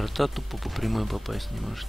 рта тупо по прямой попасть не может.